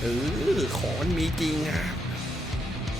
เออของมันมีจริงอะ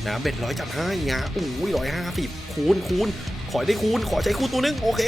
นะเบ็ดร้อยจัดห้งะโอ้ยร้อยห้าสิบคูณคูณขอได้คูณขอใช้คูณตัวนึงโอเค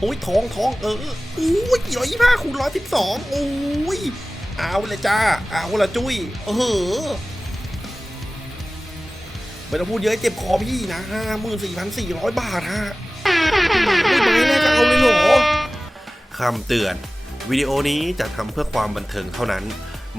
โอ้ยทองทองเออโอ้ยร้อยยี่ห้าคูณร้อยสิบสองโอ้ยเอาเลยจ้าเอาละจุ้ยเออไม่ต้องพูดเยอะเจ็บคอพี่นะห้าหมื่นสี่พันสี่ร้อยบาทฮะไม่ไหวแล้วจะเอาเลยเหรอคำเตือน วิดีโอนี้จะทำเพื่อความบันเทิงเท่านั้น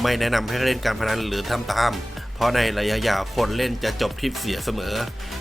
ไม่แนะนำให้เล่นการพนันหรือทำตาม เพราะในระยะยาวคนเล่นจะจบที่เสียเสมอ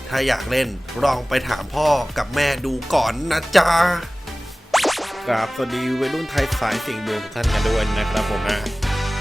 ถ้าอยากเล่นลองไปถามพ่อกับแม่ดูก่อนนะจ๊ะกราบสวัสดีวัยรุ่นไทยสายสิ่งดวงทุกท่านกันด้วยนะครับผมนะ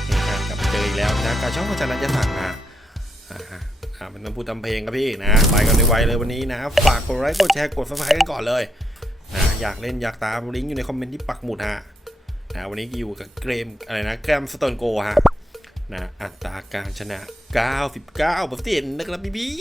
นี่ฮะกลับเจออีกแล้วนะการช่ององจันทร์จะสั่งอะอ่าฮะมันต้องพูดตามเพลงครับพี่นะ ไปกันในไวๆเลยวันนี้นะ ฝากกดไลค์กดแชร์กดซับสไครต์กันก่อนเลยนะอยากเล่นอยากตามลิงก์อยู่ในคอมเมนต์ที่ปักหมุดฮะนะวันนี้อยู่กับเกรมอะไรนะแกรมสโตนโกฮะ นะอัตราการชนะ 99%นะครับพี่พี่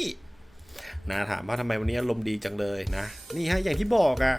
นะถามว่าทำไมวันนี้อารมณ์ดีจังเลยนะ นี่ฮะอย่างที่บอกอะ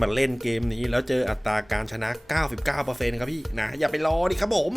มันเล่นเกมนี้แล้วเจออัตราการชนะ 99%ครับพี่นะอย่าไปรอดิครับผม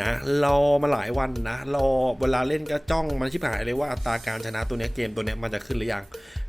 นะรอมาหลายวันนะรอเวลาเล่นก็จ้องมันชิบหายเลยว่าอัตราการชนะตัวเนี้ยเกมตัวเนี้ยมันจะขึ้นหรือยัง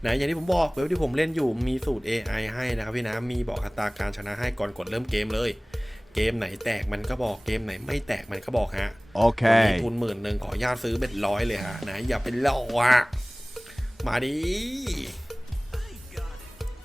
นะอย่างที่ผมบอกเว็บที่ผมเล่นอยู่มีสูตร AI ให้นะครับพี่นะมีบอกอัตราการชนะให้ก่อนกดเริ่มเกมเลย เกมไหนแตกมันก็บอกเกมไหนไม่แตกมันก็บอกฮะวันนี้ Okay. ทุนหมื่นหนึ่งขออนุญาตซื้อเบ็ดร้อยเลยฮะนะอย่าเป็นรออะมาดิ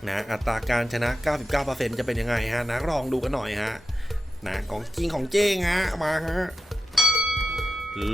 นะอัตราการชนะ 99%จะเป็นยังไงฮะนะลองดูกันหน่อยฮะนะของจริงของเจ้งฮะมาฮะ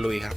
ลุยครับ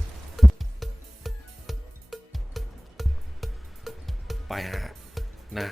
ไปฮะนะ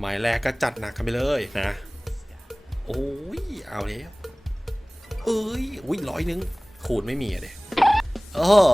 หมายแรกก็จัดหนักกันไปเลยนะ โอ้ย เอาแล้วเอ้ย อุ้ยร้อยหนึง ขูดไม่มีอะเด็เออ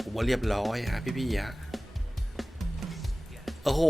ผมว่าเรียบร้อยฮะพี่ๆฮะโอ้โห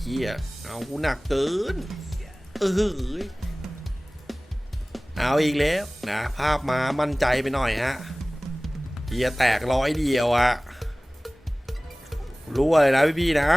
เฮียเอากูหนักเกิน เออเฮ้ยเอาอีกแล้วนะ ภาพมามั่นใจไปหน่อยฮะเฮียแตกร้อยเดียวอะรู้เลยนะพี่ๆนะ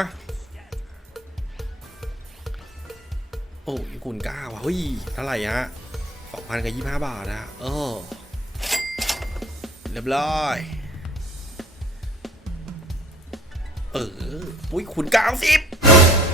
โอ้ยคุณก้าวะเฮ้ยเท่าไหร่ฮะสองพันกับยี่ห้าบาทนะเออเรียบร้อยเอออุ้ยคุณเก้าสิบ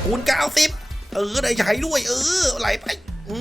คุณเก้าสิบเออได้ใช้ด้วย เออไหลไปอื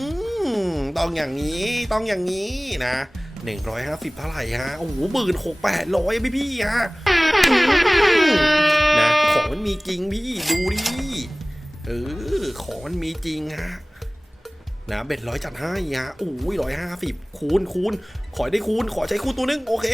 มต้องอย่างนี้ต้องอย่างนี้นะหนึ่งร้อยห้าสิบเท่าไหร่ฮะโอ้โหหมื่นหกแปดร้อยพี่พี่ฮะนะของมันมีจริงพี่ดูดิ ออ ของมันมีจริงฮะนะเบ็ดร้อยจัดให้ฮะโอ้ยร้อยห้าสิบคูณคูณขอได้คูณขอใช้คูณตัวนึงโอเค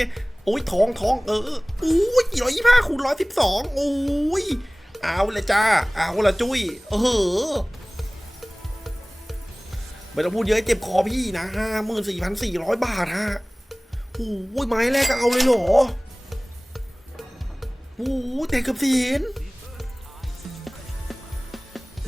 โอ้ยทองทองเออโอ้ยร้อยยี่ห้าคูณร้อยสิบสองโอ้ยเอาเลยจ้าเอาละจุ้ยเออไม่ต้องพูดเยอะเจ็บคอพี่นะห้าหมื่นสี่พันสี่ร้อยบาทฮะโอ้ยไม้แรกก็เอาเลยเหรอโอ้ยแต่เกือบเสียน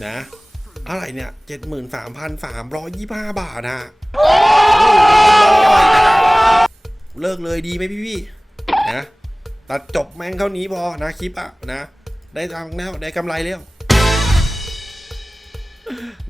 นะอะไรเนี่ยเจ็ดหมื่นสามพันสามร้อยยี่ห้าบาทฮะเลิกเลยดีไหมพี่พี่นะตัดจบแม่งเท่านี้พอนะคลิปอะนะ ได้ตังค์แล้วได้กำไรแล้ว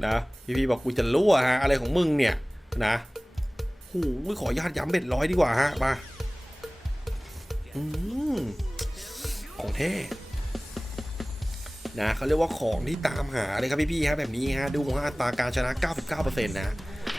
นะพี่พี่บอกกูจะรั่วฮะอะไรของมึงเนี่ยนะโอ้โหขอญาตย้ำเบ็ดร้อยดีกว่าฮะมาอืมของแท้ นะเขาเรียกว่าของที่ตามหาเลยครับพี่พี่ๆฮะแบบนี้ฮะดูว่าอัตราการชนะ 99%นะ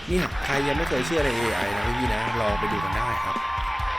นี่ใครยังไม่เคยเชื่อใน AI นะพี่ๆนะลองไปดูกันได้ครับ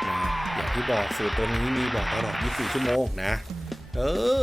นะอย่างที่บอกสูตรตัวนี้มีบอกตลอด 24 ชั่วโมงนะ เอ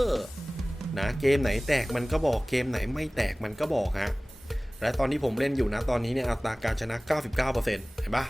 อนะเกมไหนแตกมันก็บอกเกมไหนไม่แตกมันก็บอกฮะและตอนที่ผมเล่นอยู่นะตอนนี้เนี่ยอัตราการชนะ 99%เห็นปะ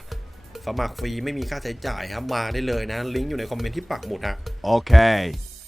สมัครฟรีไม่มีค่าใช้จ่ายครับมาได้เลยนะ ลิงก์อยู่ในคอมเมนต์ที่ปักหมุดฮะ Okay. เ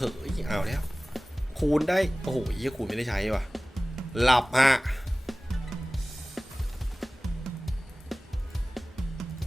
ฮ้ยเอาแล้ว คูณได้ โอ้โหยี่คูณไม่ได้ใช้ว่ะ หลับฮะ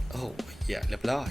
โอ้โหเหี้ยเรียบร้อย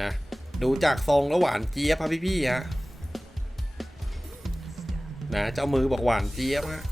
นะดูจากทรงแล้วหวานเจี๊ยบครับพี่ๆฮะนะเจ้ามือบอกหวานเจี๊ยบฮะ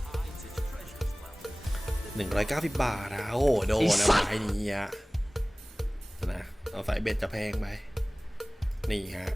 หนึ่งร้อยเก้าสิบบาทนะโอ้โหโดนนะไม้นี้ฮะนะเอาใส่เบ็ดจะแพงไป นี่ฮะ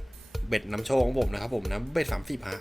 เบ็ดน้ำโชคของผมนะครับผมนะเบ็ดสามสิบฮะ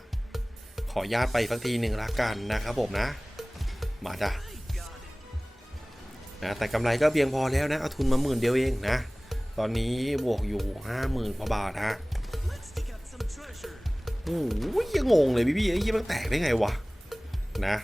ขอญาตไปสักทีหนึ่งละกันนะครับผมนะ มาจ้ะนะแต่กำไรก็เพียงพอแล้วนะ เอาทุนมาหมื่นเดียวเองนะ ตอนนี้บวกอยู่ห้าหมื่นกว่าบาทฮะโอ้ยยังงงเลยพี่พี่ไอ้ยี่มันแตกได้ไงวะนะ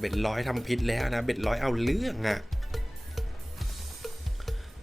เบ็ดร้อยทำพิษแล้วนะ เบ็ดร้อยเอาเรื่องอะ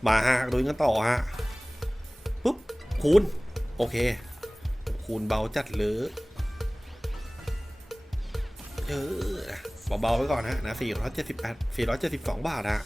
มาฮะดูกันต่อฮะปุ๊บคูณ โอเค คูณเบาจัดเลยเออเบาๆไว้ก่อนฮะนะ478 472 บาทฮะ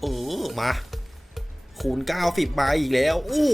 เออมา คูณ 90 มาอีกแล้ว โอ้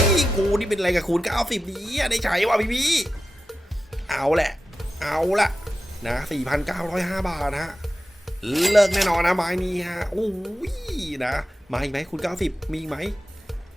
ยกูนี่เป็นอะไรกับคูณ 90ดีอะได้ใช้ว่ะพี่พี่เอาแหละ เอาละนะ4,905 บาทนะฮะเลิกแน่นอนนะไม้นี้ฮะโอ้ยนะมาอีกไหมคูณ 90 มีอีกไหม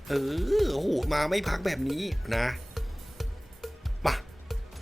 เออโอ้โหมาไม่พักแบบนี้นะมา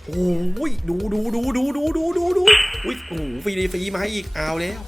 โอ้ยดูดูดูดูดูดูดูดูอุ้ยโอ้โหฟรีฟรีมาอีกเอาแล้ว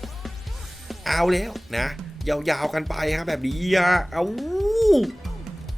เอาแล้วนะ ยาวๆกันไปฮะแบบนี้อะเอา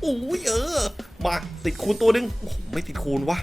โอ้ยเออ มาติดคูณตัวหนึงโอ้ไม่ติดคูณวะ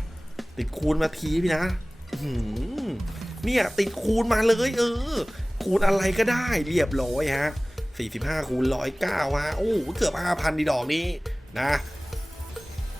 ติดคูณมาทีพี่นะหือเนี่ยติดคูณมาเลย เออ คูณอะไรก็ได้เรียบร้อยฮะ 45คูณ109ฮะโอ้โหเกือบ 5,000 ดีดอกนี้นะ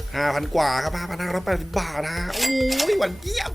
5,000 กว่าครับ5,580 บาทนะโอ้ยหวานเจี๊ยบ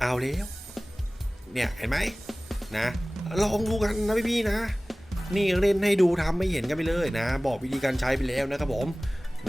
เอาแล้ว เนี่ย เห็นไหมนะ ลองดูกันนะพี่ๆนะ นี่เล่นให้ดูทำไม่เห็นกันไปเลยนะ บอกวิธีการใช้ไปแล้วนะครับผม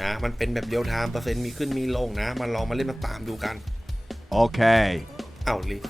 นะมันเป็นแบบเรียลไทม์เปอร์เซ็นต์มีขึ้นมีลงนะ มาลองมาเล่นมาตามดูกัน Okay. เอาเรื่อง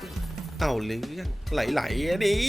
เอาเรื่องไหลๆอันนี้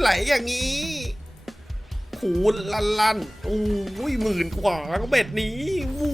ไหลอย่างนี้หูลันลันๆโอ้ยหมื่นกว่าก็เบ็ดนี้โอ้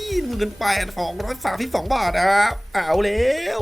ยหมื่นแปดสองร้อยสามสิบสองบาทอะเอาแล้ว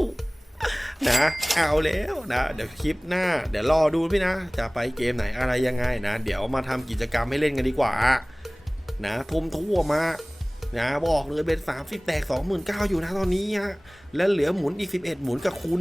นะเอาแล้วนะเดี๋ยวคลิปหน้า เดี๋ยวรอดูพี่นะ จะไปเกมไหนอะไรยังไงนะ เดี๋ยวมาทำกิจกรรมให้เล่นกันดีกว่านะทุ่มทั่วมา นะบอกเลยเป็น 30 แตก 29,000 อยู่นะตอนนี้ฮะแล้วเหลือหมุนอีก 11 หมุนกับคูณ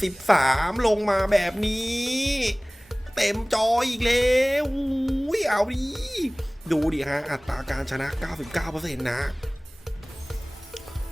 143 ลงมาแบบนี้ เต็มจออีกแล้วอุ้ยเอาดิดูดิฮะ อัตราการชนะ 99%นะ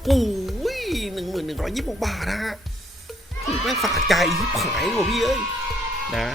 โอ้ย1126บาทนะฮะโอ้ยแม่งสะใจยิบหายเลยว่ะพี่เอ้ยนะ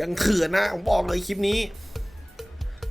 ยังเถื่อนนะ ผมบอกเลยคลิปนี้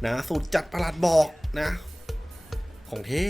นะสุดจัดประหลัดบอกนะ ของเท่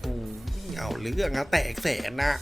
โอ้ยเอาเรื่องนะแตกแสนนะ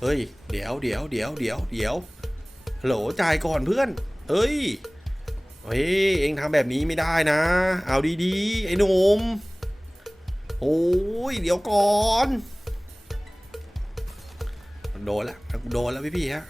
เฮ้ย เดี๋ยวเดี๋ยวเดี๋ยวเดี๋ยวเดี๋ยวฮัลโหลจ่ายก่อนเพื่อนเฮ้ย เฮ้ย เองทำแบบนี้ไม่ได้นะ เอาดีๆ ไอ้นมโอ้ย เดี๋ยวก่อน โดนละโดนแล้วพี่ๆฮะ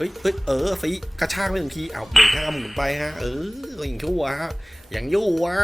เฮ้ยเฮ้ยเออสิกระชากไปหนึ่งทีเอาเบรกห้าหมุนไปฮะ เอออย่างชั่วฮะอย่างยู่อะ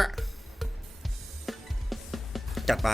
จัดไป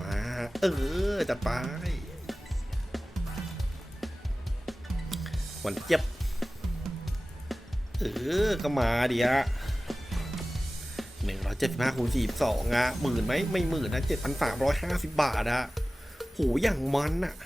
มาเออ จัดไปหวันเจ็บเออ ก็มาดิฮะหนึ่งร้อยเจ็ดสิบห้าคูณสี่สองอะหมื่นไหมไม่หมื่นนะเจ็ดพันสามร้อยห้าสิบบาทอะโหอย่างมันอะ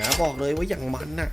นะบอกเลยว่าอย่างมันอะ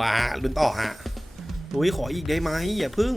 มาลุ้นต่อฮะตัวนี้ขออีกได้ไหมอย่าพึ่ง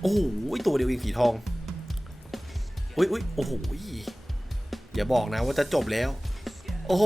โอ้โหตัวเดียวเองสีทองอุ้ยอุ้ยโอ้โหอย่าบอกนะว่าจะจบแล้ว โอ้โห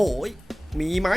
มีไหม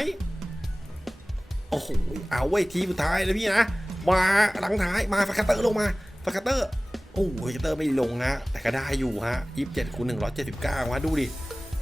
โอ้โหเอาไว้ทีสุดท้ายแล้วพี่นะ มาหลังท้ายมาฟาคาเตอร์ลงมาฟาคาเตอร์ โอ้โหฟาคาเตอร์ไม่ลงฮะ แต่ก็ได้อยู่ฮะยี่สิบเจ็ดคูณหนึ่งร้อยเจ็ดสิบเก้าฮะดูดิ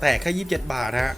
แต่แค่ยี่สิบเจ็ดบาทฮะ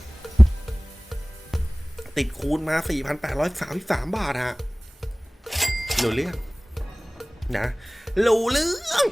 ติดคูณมาสี่พันแปดร้อยสามสิบสามบาทฮะรู้เรื่องนะรู้เรื่อง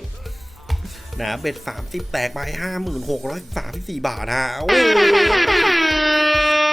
นะเบ็ดสามสิบแตกไปห้าหมื่นหกร้อยสามสิบสี่บาทฮะโอ้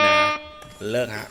นะเลิกฮะ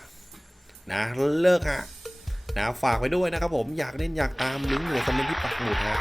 นะเลิกฮะนะฝากไว้ด้วยนะครับผมอยากเล่นอยากตามลิงก์อยู่ในคอมเมนต์ที่ปักหมุดฮะ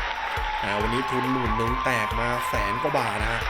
นะวันนี้ทุนหมื่นหนึ่งแตกมาแสนกว่าบาทนะฮะ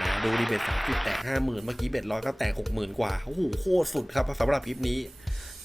นะดูดีเบ็ดสามสิบแตกห้าหมื่นเมื่อกี้เบ็ดร้อยก็แตกหกหมื่นกว่าโอ้โหโคตรสุดครับสำหรับคลิปนี้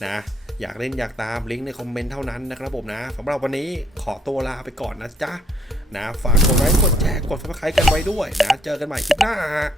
นะอยากเล่นอยากตามลิงก์ในคอมเมนต์เท่านั้นนะครับผมนะสำหรับวันนี้ขอตัวลาไปก่อนนะจ๊ะนะฝากกดไลค์กดแชร์กดซับสไครต์กันไว้ด้วยนะเจอกันใหม่คลิปหน้าฮะ